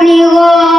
amigo.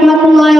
রহমতুল্লাহ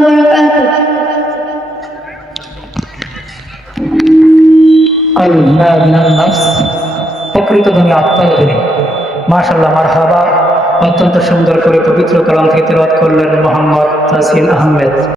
অত্যন্ত সুন্দর করে পবিত্র কলম থেকে তেলাওয়াত করলেন মোহাম্মদ তাসিন আহমেদ।